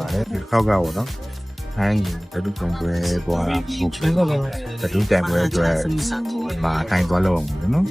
ပါတယ်ဒီခေါက်ကပေါ့နော်ဟိုင်းတတူတုံပွဲပွားဟုတ်တတူတန်ပွဲအတွက်မာတိုင်သွားလို့အောင်ပေါ့နော်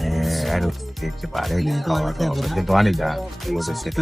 အဲအဲ့လိုဖြစ်ပါတယ်ဒီခေါက်ကတော့တင်သွားနေတာဟိုစစ်စစ်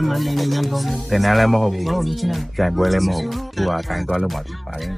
တင်တန်းလည်းမဟုတ်ဘူးတိုင်ပွဲလည်းမဟုတ်ဘူးသူကတိုင်သွားလို့မှာဖြစ်ပါတယ်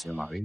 ဆုံးအဆင်ပါပြီ။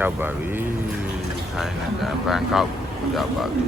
ရောက်ပါပြီ။ထိုင်းနိုင်ငံဘန်ကောက်ရောက်ပါပြီ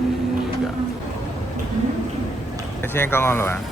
။အချင်းကောင်းကောင်းလို့ဟမ်။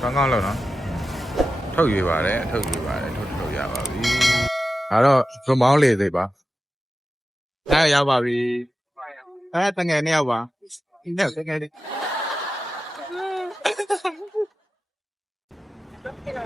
ကောင်းကောင်းလို့နော်။ထုတ်ရွေပါတယ်ထုတ်ရွေပါတယ်ထုတ်ထုတ်ရပါပြီ။ဒါတော့ဇွန်မောင်းလေးသေးပါ။အဲရောက်ပါပြီ။အဲတငယ်နဲ့ရောက်ပါ။ဒီနဲ့တငယ်လေး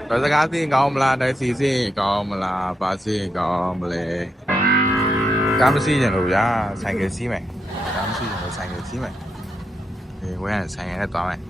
တော့စကားသိရင်ကောင်းမလားတိုက်စီသိရင်ကောင်းမလားပါစီရင်ကောင်းမလဲကားမစီရင်လို့ဗျာဆိုင်ကယ်စီးမယ်ကားမစီရင်လို့ဆိုင်ကယ်စီးမယ်ဒီဝဲရဆိုင်ကယ်နဲ့သွားမယ်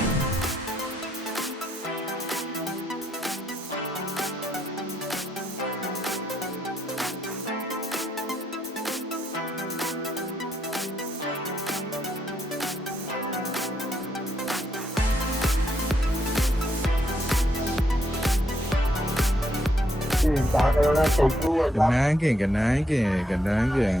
ကနန်းကင်ကနန်းကင်ကနန်းကင်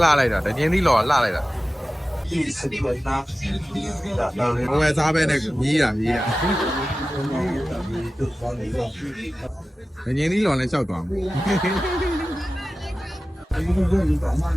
လှလိုက်တာတကင်းသီးလော်လှလိုက်တာဘဝစားပဲနဲ့မြည်တာမြည်တာတကင်းသီးလော်လည်းလျှောက်သွားမယ်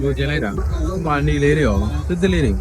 လိုချင်လိုက်တာမာနေလေးတွေရောစစ်စစ်လေးတွေ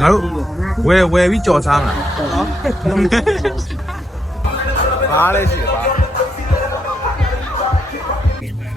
ငါတို့ဝယ်ဝယ်ပြီးကြော်စားမလားဘာလဲရှိပါ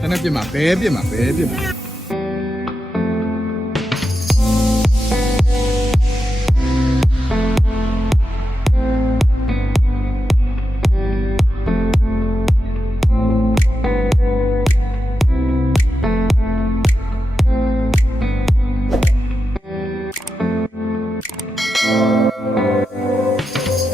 တနေ့ပြစ်မှာဘဲပြစ်မှာဘဲပြစ်မှာသမီး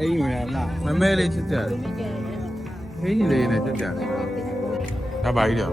အိမ်ဝင်လာမမဲလေးချစ်ကြတယ်ဟင်းကြီးလေးနဲ့ချစ်ကြတယ်ဒါပါကြီးတော့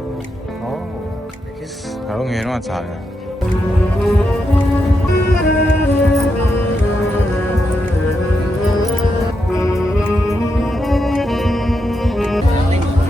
ဟောတော့ငယ်တော့စားတယ်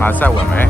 မဆက်ဝင်မယ်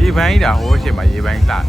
ရေပိုင်းဒါဟိုးရှင်မှာရေပိုင်းလှတယ်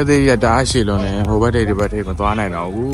က်သေးရတားရှိလို့ねဟိုဘက်ထိပ်ဒီဘက်ထိပ်မသွားနိုင်တော့ဘူး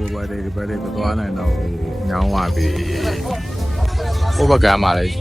ဟိုဘက်ထိပ်ဒီဘက်ထိပ်မသွားနိုင်တော့ဘူးညောင်းသွားပြီဟိုဘက်ကမှလည်း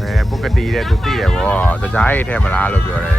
အဲပကတိတဲ့သူသိရဗောတကြားရည်ထဲမလားလို့ပြောတယ်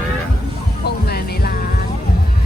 ပုံမှန်မေးလား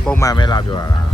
ပုံမှန်မေးလားပြောတာလား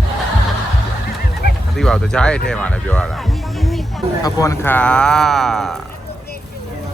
မသိပါဘူးတကြားရည်ထဲမှာလည်းပြောရတာအပွန်ခါ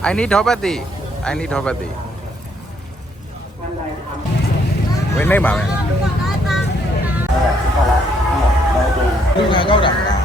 I need Hobati. I need Hobati. Wait, name out. Go down.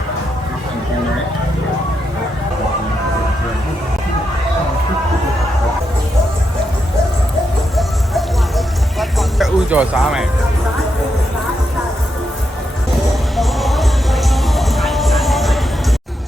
Ui trời xa mày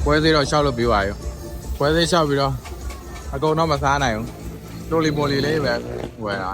Quay đi rồi sao được bị hoài Quay đi sao bị đâu အကုန်တော့မစားနိုင်ဘူးတိုလီမိုလီလေးပဲဝယ်တာ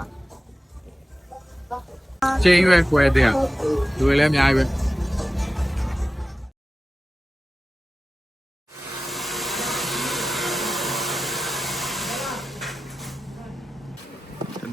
ချင်းရွယ်ခွဲတဲ့လူတွေလည်းအများကြီးပ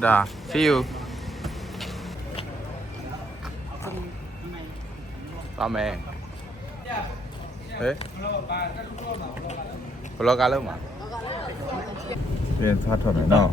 ဲဒါ see you ပါမယ်ဟဲ့ဘလော့ကလုံးမှာ ပြန်ထားထွက်မယ်နော်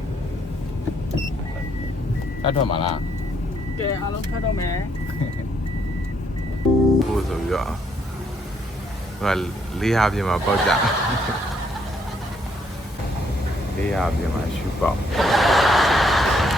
ထားထွက်မှာလားကဲအားလုံးဖတ်တော့မယ်ပို့ဆိုပြီးတော့ဟိုကလေးဟာပြင်မှာပေါက်ကြလေးဟာပြင်မှာရှူပေါက်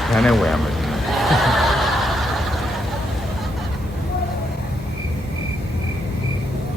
ခန်းနဲ့ဝယ်ရမယ်ရ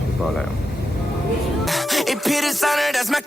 ှူပေါက်လိုက်အောင် It pit is honor, that's my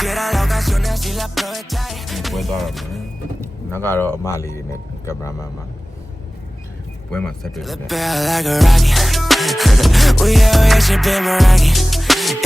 aunque eso diera la ocasión, así la aprovecháis. ပွဲသွားတော့မယ်နောက်ကတော့အမလေးတွေနဲ့ကင်မရာမန်မှာပွဲမှာဆက်တွေ့တယ် Bell like a rocket. oh yeah, oh yeah, she been my rocket.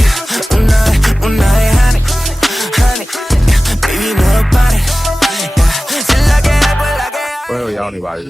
Yeah, una vez, una vez, honey, honey. Yeah, baby, no lo pares. Yeah, si la que hay, pues la que hay. ပွဲကိုရောက်နေပါပြီ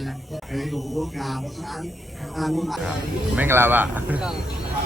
မင်္ဂလာပါ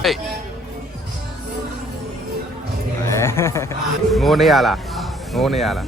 ဟေး ngô này à là ngô này à là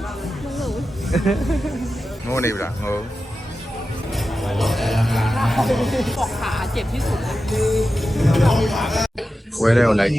ngô này là ngô บอกขาเจ็บที่สุดเลย quay đây này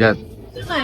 chết ใช่ไหม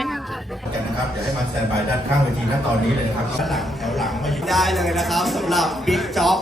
กันนะครับเดี๋ให้มาแซนบายด้านข้างเวทีนณตอนนี้เลยนะครับด้าหลังแถวหลังไม่ได้เลยนะครับสำหรับบิ๊กจ็อก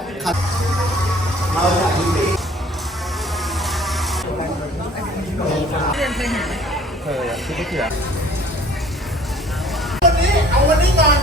เราจะยินดี เคยคยอะคิดไม่ถื่อวันนี้เอาวันนี้ก่อน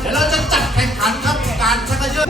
เดี๋ยวเราจะจัดแข่งขันครับการชักเยอ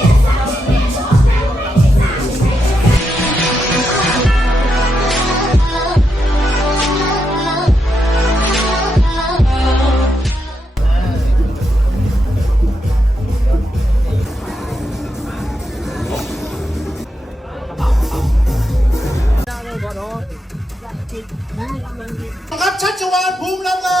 ครับชัชวานภูมิลำเนา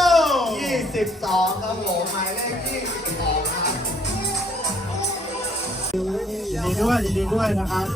22ครับผมหมายเลข22ครับยินดีด้วยยินดีด้วยนะครับ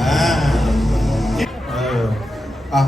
อ่าเอออ่ะ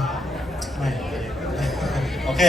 ไม่โอเค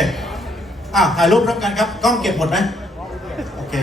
อ่ะถ่ายรูปร่วมกันครับ กล้องเก็บหมดไหมโอเค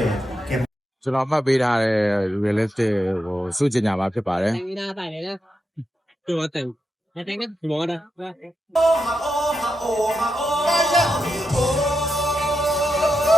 เก็บ ကျွန်တော်မှတ်ပေးထားတဲ့ realistic ဟိုစုကျင်ညာမှာဖြစ်ပါတယ် แต่งไม่น่าใส่เลยน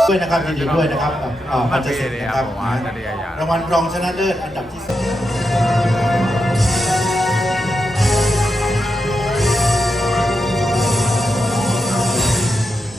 ด้วยนะครับยินดีด้วยนะครับกับอ่าพันธสิทนะครับรางวัลรองชนะเลิศอันดับที่สอง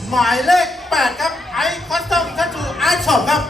หมายเลข 8 ครับ ไอคอสตอมทัตูอาร์ช็อปครับ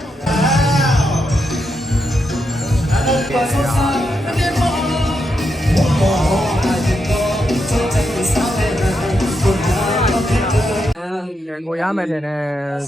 ตัวสู้ တယ်ကိုရမယ်ထင်တယ်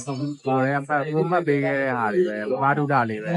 ဆိုတော့လည်းပတ်ဘူးမှတ်ပေးခဲ့တဲ့ဟာတွေပဲဘာဒုတာတွေပဲ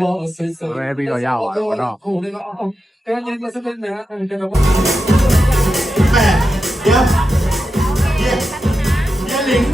ဝဲပြီးတော့ရပါတော့နော်ကိုလည်းအောင်တဲ့ညနေစတဲ့နာတဲ့တော့အဲရရရလင်း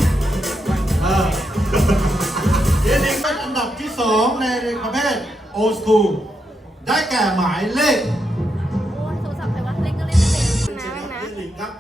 အာရလင်းเป็นอันดับที่สองในประเภทโอสคูลได้แก่หมายเลขครับ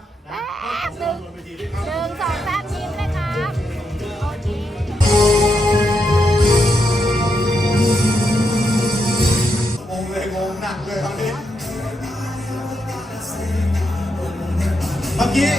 หนึ่งสองสามทีม งเลยงงหนักเลยคราวนี้เมื่อกี้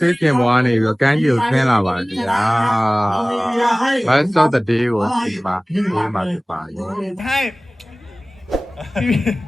ဆေးခင်ပွားနေပြီးတော့ကမ်းကြီးကိုဆင်းလာပါဗျာ။ဘတ်စောတဲ့ဒီကိုဒီမှာဒီမှာဖြစ်ပါရဲ့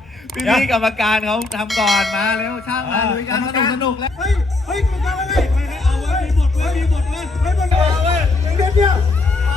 ။ พี่พี่พี่กรรมการเขาทำก่อนมาเร็วช่างมาลุยกันสนุกสนุกแล้วเฮ้ยเฮ้ยมันยังไงไม่ให้เอาเว้ยมีบทเว้ยมีบทเว้ยเฮ้ยมันเอาเว้ยไอ้เด็ดเนี่ย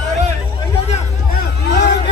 เฮ้ยไอ้เด็ดเนี่ยเฮ้ยเฮ้ยเ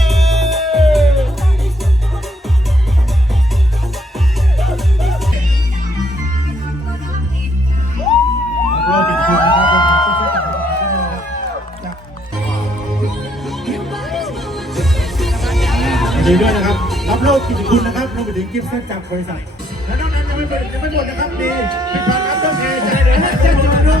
บริษัทและนอกนั้นยังไม่เป็นยังไม่หมดนะครับมีเป็นการรับต้นเอจากและเจ้าจงด้วย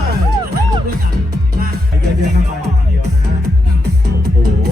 เดือนเดือนเข้าไปเดียวนะฮะโอ้โห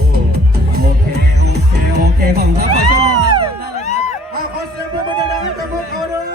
โอเค โอเค โอเคขอบคุณครับขอเชิญมาได้เลยครับ เอาขอเสียงปรบมือดังๆให้กับพวกเขาด้วย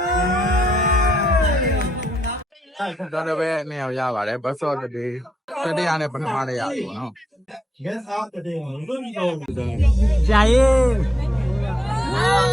ကျွန်တော်ပဲနှစ်ယောက်ရပါတယ်ဘတ်စော့တည်းတတိယနဲ့ပထမလေးရပါတော့နော် Guess out the day รุ่นโต อ้าว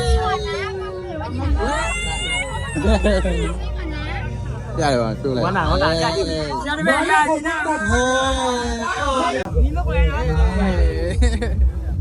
ရတယ်ပါတွေ့လိုက်ဟုတ်လားဟုတ်လားရတယ်ရတယ်ရကျင်တာဟေးဒီမကွယ်နော်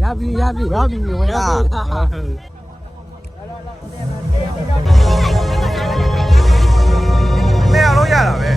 ရပြီရပြီရပြီဝင်လာနေအောင်လုပ်ရတာပဲ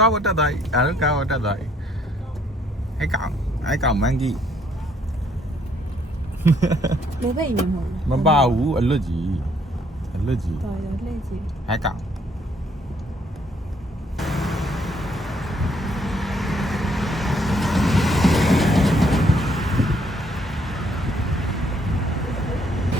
ကောက်တက်သွားအဲ့ဒါကောက်တက်သွားအဲ့ကောင်အဲ့ကောင်မန်ကြီးလိုပိတ်နေမဟုတ်မပါဘူးအလွတ်ကြီးအလွတ်ကြီးတော်ရလှည့်ကြည့်ဟဲ့ကောင်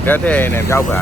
တက်တဲ့နဲ့ပြောက်ပါ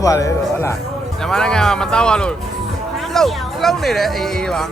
က်ပါတယ်တော့ဟုတ်လားမြန်မာနိုင်ငံမှာမတောက်ရလို့လှုပ်လှုပ်နေတဲ့အေးအေးပါ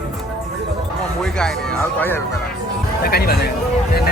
ဟောမွေးကြိုင်နေတာတော့ရရပြီမလားလက်ကန်ကြီးပါလေနည်း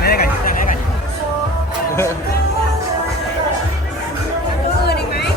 နည်းကန်ကြီးလက်ကန်ကြီးဟုတ်ကဲ့ဒီမိုင်း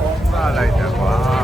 ဟုတ်ပါလိုက်တယ်ကွာ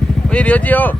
đi đứa chiêu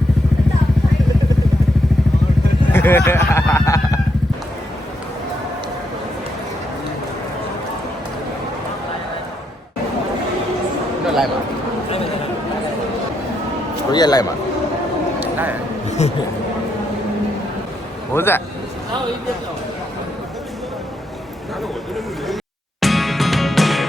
nó lại mà. Có gì lại mà. Đây à? bố dạ.